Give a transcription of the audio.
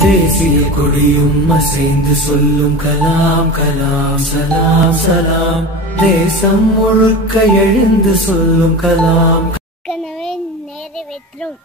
தேசிய கொடியும் அசைந்து சொல்லும் கலாம் கலாம் சலாம் சலாம். தேசம் முழுக்க எழுந்து சொல்லும் கலாம். கனவை நிறைவேற்றும்